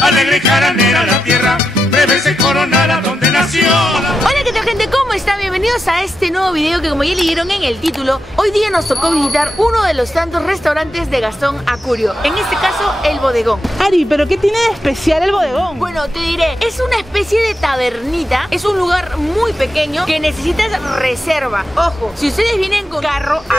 alegre caranera la tierra, breve coronada donde nació. Hola, ¿qué tal gente? ¿Cómo están? Bienvenidos a este nuevo video que como ya leyeron en el título, hoy día nos tocó visitar uno de los tantos restaurantes de Gastón Acurio, en este caso el Bodegón. Ari, ¿pero qué tiene de especial el bodegón? Bueno, te diré, es una especie de tabernita, es un lugar muy pequeño que necesitas reserva. Ojo, si ustedes vienen con carro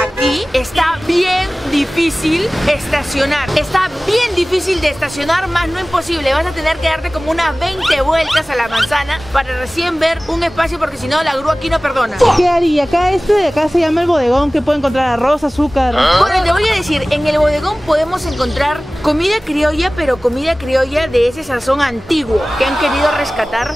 aquí, está bien difícil estacionar. Está bien difícil de estacionar, más no imposible. Vas a tener que darte como unas 20 vueltas a la manzana para recién ver un espacio porque si no la grúa aquí no perdona. ¿Qué Ari? Acá este de acá se llama el bodegón, que puede encontrar arroz, azúcar. Bueno, te voy a decir, en el bodegón podemos encontrar comida criolla, pero comida criolla de ese sazón antiguo, que han querido rescatar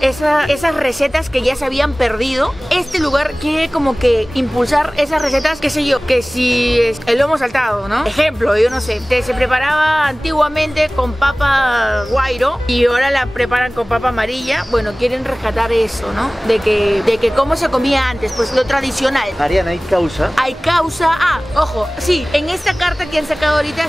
esa- esas recetas que ya se habían perdido. Este lugar quiere como que impulsar esas recetas, qué sé yo, que si es el lomo saltado, ¿no? Ejemplo, yo no sé, que se preparaba antiguamente con papa guairo y ahora la preparan con papa amarilla. Bueno, quieren rescatar eso, ¿no? De que, de que cómo se comía antes, pues lo tradicional. Ariana, ¿hay causa? Hay causa. Ah, ojo, sí, en esta carta que han sacado ahorita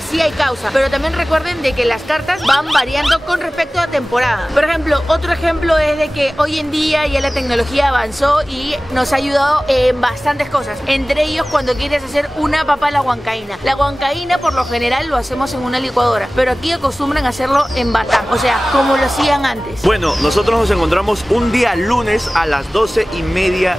sí hay causa. Pero también recuerden de que las cartas van variando con respecto a temporada. Por ejemplo, otro ejemplo es de que hoy en día ya la tecnología avanzó y nos ha ayudado en bastantes cosas. Entre ellos cuando quieres hacer una papa a la huancaína. La huancaína por lo general lo hacemos en una licuadora. Pero aquí acostumbran a hacerlo en batán. O sea, como lo hacían antes. Bueno, nosotros nos encontramos un día lunes a las 12 y media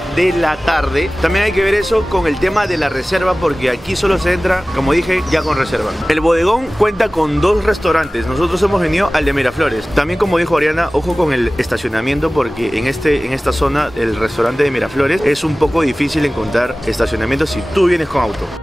de la tarde. También hay que ver eso con el tema de la reserva porque aquí solo se entra, como dije, ya con reserva. El bodegón cuenta con dos restaurantes. Nosotros hemos venido al de Miraflores. También como dijo Ariana, ojo con el estacionamiento porque en, este, en esta zona el restaurante de Miraflores es un poco difícil encontrar estacionamiento si tú vienes con auto.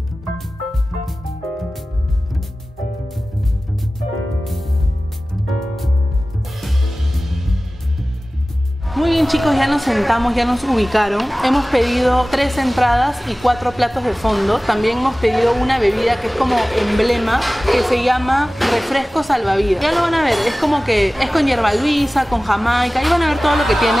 Muy bien chicos, ya nos sentamos, ya nos ubicaron. Hemos pedido tres entradas y cuatro platos de fondo. También hemos pedido una bebida que es como emblema, que se llama refresco salvavidas. Ya lo van a ver, es como que es con hierba luisa, con jamaica, y van a ver todo lo que tiene.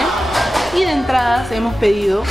Y de entradas hemos pedido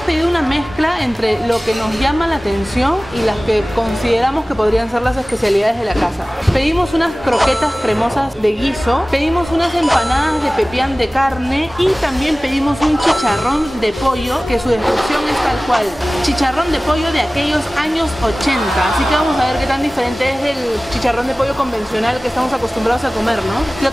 Hemos pedido una mezcla entre lo que nos llama la atención y las que consideramos que podrían ser las especialidades de la casa. Pedimos unas croquetas cremosas de guiso, pedimos unas empanadas de pepián de carne y también pedimos un chicharrón de pollo, que su descripción es tal cual, chicharrón de pollo de aquellos años 80. Así que vamos a ver qué tan diferente es del chicharrón de pollo convencional que estamos acostumbrados a comer, ¿no? Lo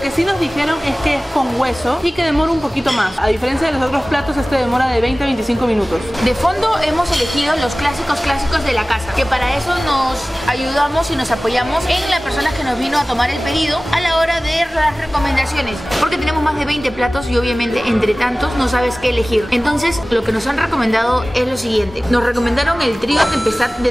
que sí nos dijeron es que es con hueso y que demora un poquito más. A diferencia de los otros platos, este demora de 20 a 25 minutos. De fondo hemos elegido los clásicos clásicos de la casa, que para eso nos ayudamos y nos apoyamos en la persona que nos vino a tomar el pedido a la hora de las recomendaciones, porque tenemos más de 20 platos y obviamente entre tantos no sabes qué elegir. Entonces, lo que nos han recomendado es lo siguiente. Nos recomendaron el trío tempestad de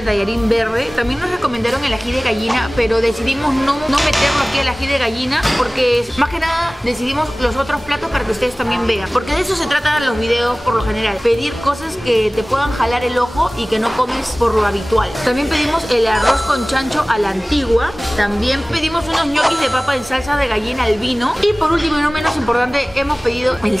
tallarín verde, también nos recomendaron el ají de gallina, pero decidimos no, no meterlo aquí al ají de gallina porque más que nada decidimos los otros platos para que ustedes también vean, porque de eso se trata los videos por lo general, pedir cosas que te puedan jalar el ojo y que no comes por lo habitual. También pedimos el arroz con chancho a la antigua. También pedimos unos ñoquis de papa en salsa de gallina al vino. Y por último y no menos importante, hemos pedido el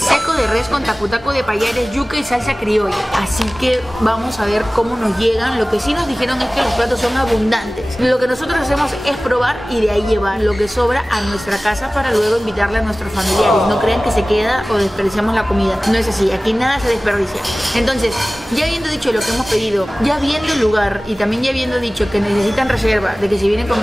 seco de res con tacutaco de payares, yuca y salsa criolla. Así que vamos a ver cómo nos llegan. Lo que sí nos dijeron es que los platos son abundantes. Lo que nosotros hacemos es probar y de ahí llevar lo que sobra a nuestra casa para luego invitarle a nuestros familiares. No crean que se queda o desperdiciamos la comida. No es así, aquí nada se desperdicia. Entonces, ya habiendo dicho lo que hemos pedido, ya viendo el lugar y también ya habiendo dicho que necesitan reserva, de que si vienen con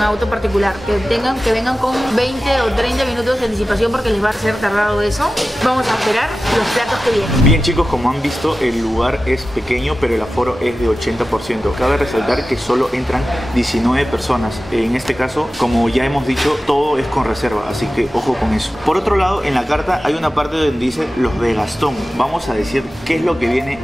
auto particular, que tengan que vengan con 20 o 30 minutos de anticipación porque les va a ser tardado eso, vamos a esperar los platos que vienen. Bien chicos, como han visto, el lugar es pequeño, pero el aforo es de 80%. Cabe resaltar que solo entran 19 personas. En este caso, como ya hemos dicho, todo es con reserva, así que ojo con eso. Por otro lado, en la carta hay una parte donde dice los de Gastón. Vamos a decir qué es lo que viene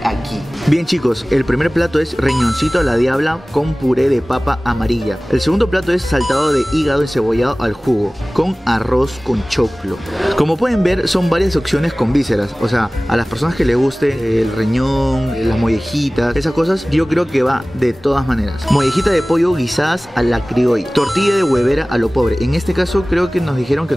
aquí. Bien chicos, el primer plato es reñoncito a la diabla con puré de papa amarilla. El segundo plato es saltado de hígado encebollado al jugo con arroz con choclo. Como pueden ver, son varias opciones con vísceras. O sea, a las personas que les guste el riñón, las mollejitas, esas cosas, yo creo que va de todas maneras. Mollejita de pollo guisadas a la criolla. Tortilla de huevera a lo pobre. En este caso creo que nos dijeron que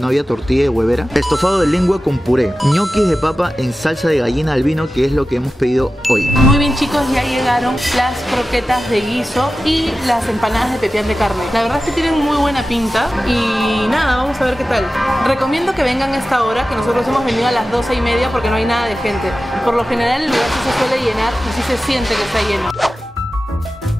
no había tortilla de huevera. Estofado de lengua con puré. ñoquis de papa en salsa de gallina al vino, que es lo que hemos pedido hoy. Muy bien chicos, ya llegaron las croquetas de guiso y las empanadas de pepián de carne. La verdad es que tienen muy buena pinta y nada, vamos a ver qué tal. Recomiendo que vengan a esta hora, que nosotros hemos venido a las 12 y media porque no hay nada de gente. Por lo general el lugar se suele llenar y sí se siente que está lleno.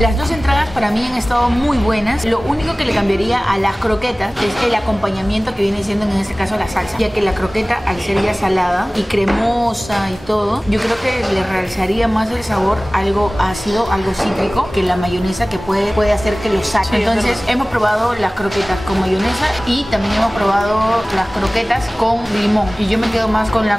Las dos entradas para mí han estado muy buenas. Lo único que le cambiaría a las croquetas es el acompañamiento que viene siendo en este caso la salsa. Ya que la croqueta al ser ya salada y cremosa y todo, yo creo que le realzaría más el sabor algo ácido, algo cítrico que la mayonesa que puede, puede hacer que lo saque. Entonces hemos probado las croquetas con mayonesa y también hemos probado las croquetas con limón. Y yo me quedo más con la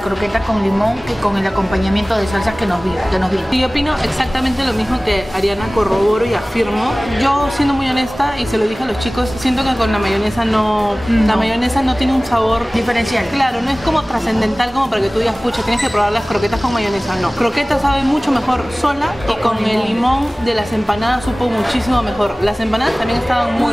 croqueta con limón que con el acompañamiento de salsa que nos vino. Que nos vino. Y yo opino exactamente lo mismo que Ariana corroboró y afirmo. Yo siendo muy honesta y se lo dije a los chicos, siento que con la mayonesa no, la mayonesa no tiene un sabor diferencial. Claro, no es como trascendental como para que tú digas, pucha, tienes que probar las croquetas con mayonesa. No, croqueta sabe mucho mejor sola y con, el limón de las empanadas supo muchísimo mejor. Las empanadas también estaban muy,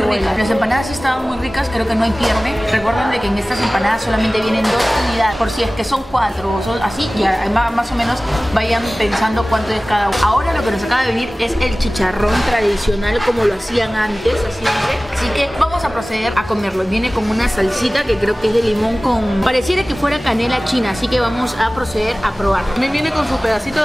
ricas. Las empanadas sí estaban muy ricas, creo que no hay pierde. Recuerden de que en estas empanadas solamente vienen dos unidades, por si es que son cuatro o son así, ya más o menos vayan pensando cuánto es cada uno. Ahora lo que nos acaba de venir es el chicharrón tradicional como lo hacían antes, así Así que vamos a proceder a comerlo. Viene con una salsita que creo que es de limón con... Pareciera que fuera canela china, así que vamos a proceder a probar. Me viene con su pedacito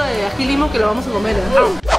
de ají limo que lo vamos a comer. ¿eh?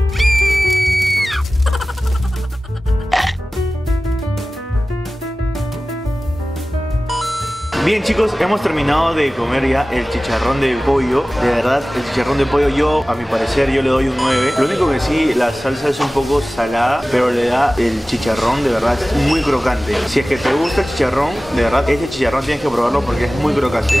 Bien chicos, hemos terminado de comer ya el chicharrón de pollo. De verdad, el chicharrón de pollo yo, a mi parecer, yo le doy un 9 Lo único que sí, la salsa es un poco salada Pero le da el chicharrón, de verdad, es muy crocante. Si es que te gusta el chicharrón, de verdad, este chicharrón tienes que probarlo porque es muy crocante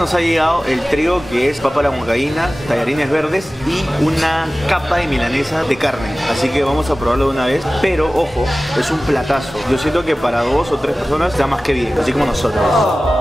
nos ha llegado el trío que es papa la moncaína, tallarines verdes y una capa de milanesa de carne. Así que vamos a probarlo de una vez. Pero ojo, es un platazo. Yo siento que para dos o tres personas está más que bien, así como nosotros.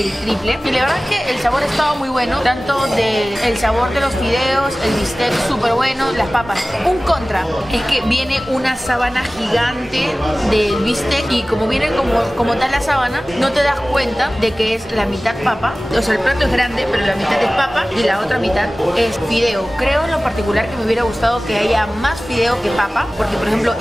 El triple. Y la verdad es que el sabor estaba muy bueno, tanto del el sabor de los fideos, el bistec súper bueno, las papas. Un contra es que viene una sábana gigante del bistec y como viene como, como tal la sábana, no te das cuenta de que es la mitad papa. O sea, el plato es grande, pero la mitad es papa y la otra mitad es fideo. Creo en lo particular que me hubiera gustado que haya más fideo que papa, porque por ejemplo,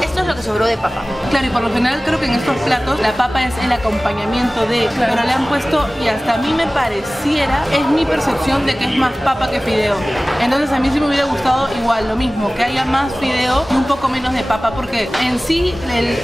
esto es lo que sobró de papa. Claro, y por lo general creo que en estos platos la papa es el acompañamiento de, pero le han puesto, y hasta a mí me pareciera, es mi percepción de que es más papa que fideo. Entonces a mí sí me hubiera gustado igual, lo mismo, que haya más fideo y un poco menos de papa, porque en sí, el,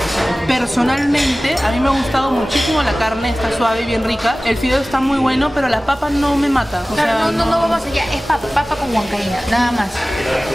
personalmente, a mí me ha gustado muchísimo la carne, está suave y bien rica. El fideo está muy bueno, pero la papa no me mata. O Claro, sea, no, no, no vamos allá, es papa, papa con huancaína, nada más.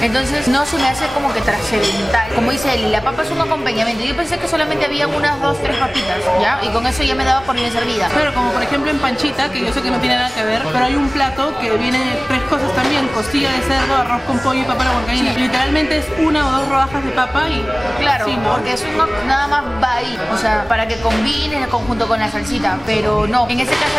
Entonces no se me hace como que trascendental. Como dice Eli, la papa es un acompañamiento. Yo pensé que solamente había unas dos, tres papitas, ¿ya? Y con eso ya me daba por bien servida. Claro, como por ejemplo en Panchita, que yo sé que no tiene nada que ver, pero hay un plato que viene tres cosas también, costilla de cerdo, arroz con pollo y papa a la huancaína. Literalmente es una o dos rodajas de papa y Claro, sí, ¿no? porque eso no, nada más va ahí, o sea, para que combine en conjunto con la salsita, pero no, en ese caso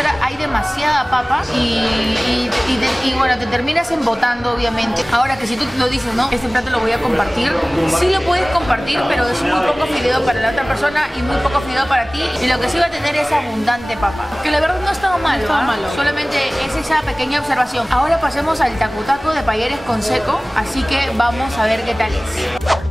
era, hay demasiada papa y, y, y y bueno, te terminas embotando obviamente. Ahora que si tú lo dices, ¿no? Este plato lo voy a compartir, sí lo puedes compartir, pero es muy poco fideo para la otra persona y muy poco fideo para ti y lo que sí va a tener es abundante papa, que la verdad no malo, estaba ¿ah? malo. solamente es esa pequeña observación. Ahora pasemos al tacutaco de payeres con seco, así que vamos a ver qué tal es.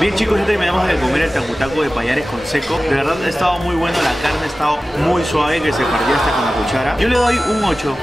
Bien chicos, ya terminamos de comer el tacutaco de payares con seco. De verdad ha estado muy bueno, la carne ha estado muy suave que se partía hasta con la cuchara. Yo le doy un 8.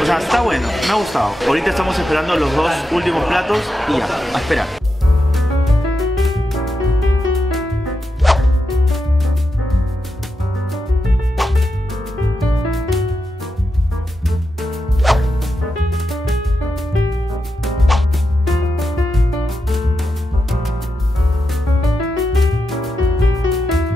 O sea, está bueno, me ha gustado. Ahorita estamos esperando los dos últimos platos y ya, a esperar.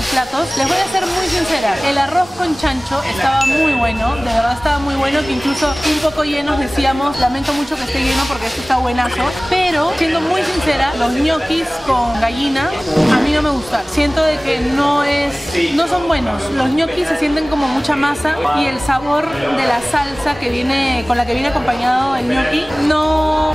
Platos. Les voy a muy sincera, el arroz con chancho estaba muy bueno, de verdad estaba muy bueno, que incluso un poco llenos decíamos, lamento mucho que esté lleno porque esto está buenazo, pero siendo muy sincera, los ñoquis con gallina a mí no me gustan. Siento de que no es, no son buenos. Los ñoquis se sienten como mucha masa y el sabor de la salsa que viene, con la que viene acompañado el ñoqui no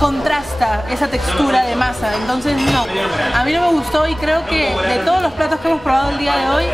contrasta esa textura de masa. Entonces no, a mí no me gustó y creo que de todos los platos que hemos probado el día de hoy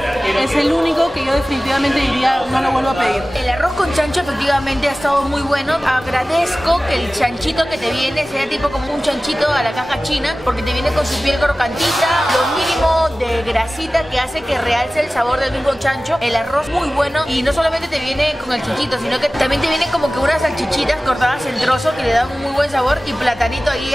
es el único que yo definitivamente diría no lo vuelvo a pedir. El arroz con chancho efectivamente ha estado muy bueno. Agradezco que el chanchito que te viene sea tipo como un chanchito a la caja china, porque te viene con su piel crocantita, lo mínimo de grasita que hace que realce el sabor del mismo chancho. El arroz muy bueno y no solamente te viene con el chanchito, sino que también te viene como que unas salchichitas cortadas en trozos que le dan un muy buen sabor y platanito ahí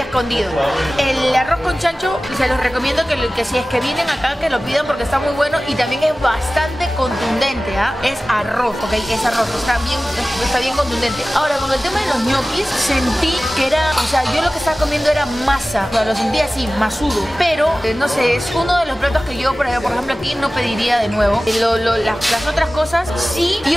escondido. El arroz con chancho se los recomiendo que, que si es que vienen acá que lo pidan porque está muy bueno y también es bastante contundente, ¿ah? Es arroz, ok, es arroz, está bien, está bien contundente. Ahora, con el tema de los ñoquis, sentí que era, o sea, yo lo que estaba comiendo era masa, o sea, lo sentí así, masudo, pero, eh, no sé, es uno de los platos que yo, por ejemplo, aquí no pediría de nuevo. Eh, lo- lo- las, otras cosas, sí, y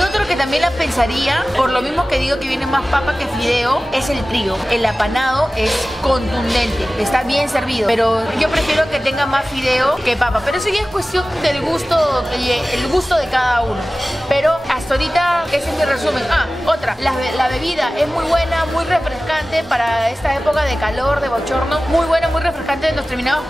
otro que también la pensaría, por lo mismo que digo que viene más papa que fideo, es el trigo. El apanado es contundente, está bien servido, pero yo prefiero que tenga más fideo que papa, pero eso es cuestión del gusto, el gusto de cada uno. Pero hasta ahorita ese es mi resumen. Ah, otra, la, la bebida es muy buena, muy refrescante para esta época de calor, de bochorno, muy buena, muy refrescante, nos terminamos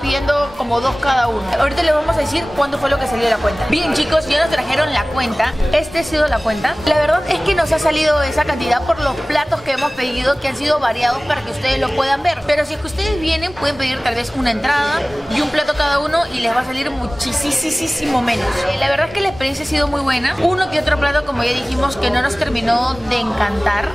pidiendo como dos cada uno. Ahorita les vamos a decir cuánto fue lo que salió de la cuenta. Bien chicos, ya nos trajeron la cuenta, este ha sido la cuenta. La verdad es que nos ha salido esa cantidad por los platos que hemos pedido, que han sido variados para que ustedes lo puedan ver. Pero si es que ustedes vienen, pueden pedir tal vez una entrada y un plato cada uno y les va a salir muchísimo menos. Eh, La verdad es que la experiencia ha sido muy buena. Uno que otro plato, como ya dijimos, que no nos terminó de encantar,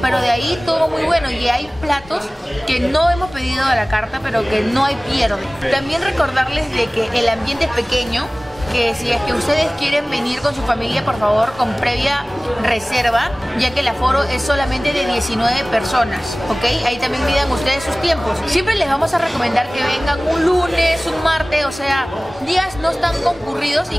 pero de ahí todo muy bueno. Y hay platos que no hemos pedido a la carta, pero que no hay pierde. También recordarles de que el ambiente es pequeño, que si es que ustedes quieren venir con su familia, por favor, con previa reserva, ya que el aforo es solamente de 19 personas, ¿ok? Ahí también midan ustedes sus tiempos. Siempre les vamos a recomendar que vengan un lunes, un martes, o sea, días no tan concurridos y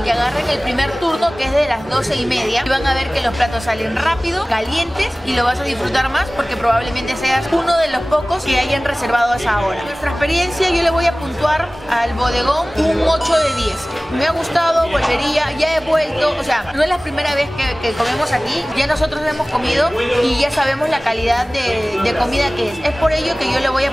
que agarren el primer turno que es de las 12 y media. Y van a ver que los platos salen rápido, calientes y lo vas a disfrutar más porque probablemente seas uno de los pocos que hayan reservado a esa hora. Nuestra experiencia yo le voy a puntuar al bodegón un 8 de 10. Me ha gustado volvería, ya he vuelto, o sea, no es la primera vez que, que comemos aquí, ya nosotros hemos comido y ya sabemos la calidad de, de, comida que es. Es por ello que yo le voy a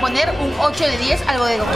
poner un 8 de 10 al bodegón.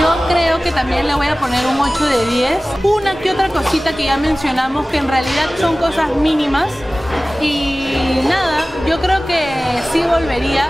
Yo creo que también le voy a poner un 8 de 10. Una que otra cosita que ya mencionamos que en realidad son cosas mínimas y nada, yo creo que sí volvería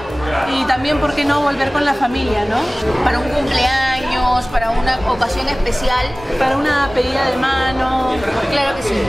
y también por qué no volver con la familia, ¿no? Para un cumpleaños, para una ocasión especial. Para una pedida de mano. Claro que sí.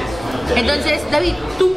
Entonces, David, tú.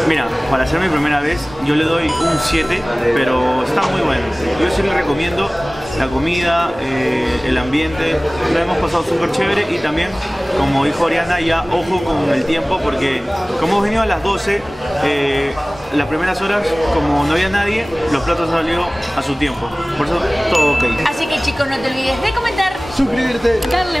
Mira, para hacer mi primera vez, yo le doy un 7, pero está muy bueno. Yo sí le recomiendo la comida, eh, el ambiente, lo hemos pasado súper chévere y también, como dijo Oriana, ya ojo con el tiempo porque como hemos venido a las 12, eh, las primeras horas, como no había nadie, los platos salieron a su tiempo. Por eso todo ok. Así que chicos, no te olvides de comentar, suscribirte, darle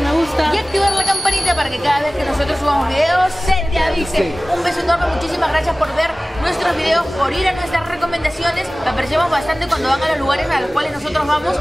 me gusta y activar la campanita para que cada vez que nosotros subamos videos se te avise. Sí. Un beso enorme, muchísimas gracias por ver nuestros videos, por ir a nuestras recomendaciones. Me apreciamos bastante cuando van a los lugares a los cuales nosotros vamos.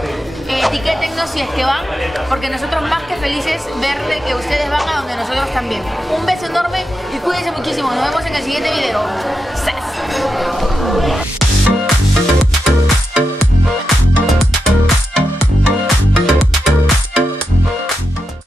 Eh, etiquétennos si es que van, porque nosotros más que felices ver que ustedes van a donde nosotros también. Un beso enorme y cuídense muchísimo. Nos vemos en el siguiente video. ¡Sas!